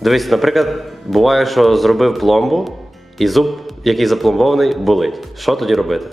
Дивись, наприклад, буває, що зробив пломбу, і зуб, який запломбований, болить. Що тоді робити?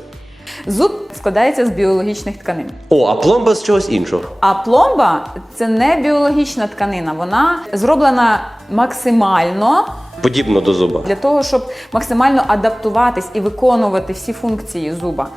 Зуб складається з біологічних тканин. О, а пломба з чогось іншого. А пломба це не біологічна тканина, вона зроблена максимально Подібно до зуба. для того, щоб максимально адаптуватись і виконувати всі функції зуба.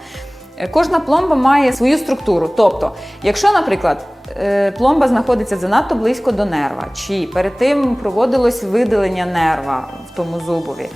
Е, Кожна пломба має свою структуру. Тобто, якщо, наприклад, е, пломба знаходиться занадто близько до нерва, чи перед тим проводилось видалення нерва в тому зубові,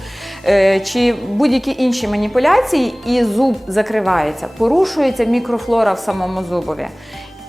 е, чи будь-які інші маніпуляції, і зуб закривається, порушується мікрофлора в самому зубові.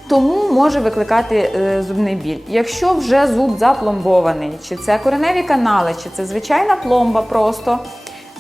Тому може викликати зубний біль. Якщо вже зуб запломбований, чи це кореневі канали, чи це звичайна пломба просто,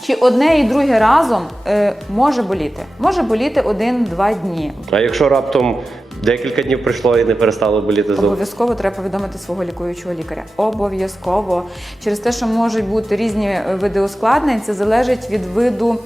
чи одне і друге разом е, може боліти. Може боліти один-два дні. А якщо раптом декілька днів пройшло і не перестало боліти зуб? Обов'язково треба повідомити свого лікуючого лікаря. Обов'язково. Через те, що можуть бути різні е, види ускладнень, це залежить від виду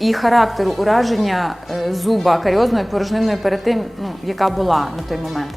і характеру ураження е, зуба каріозною порожниною перед тим, ну, яка була на той момент.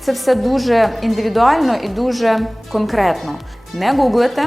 Це все дуже індивідуально і дуже конкретно. Не гуглите.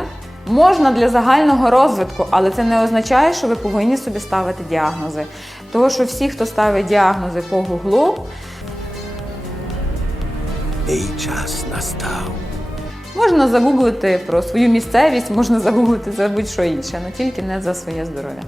Можна для загального розвитку, але це не означає, що ви повинні собі ставити діагнози. Тому що всі, хто ставить діагнози по гуглу, Мій час настав. Можна загуглити про свою місцевість, можна загуглити за будь-що інше, але тільки не за своє здоров'я.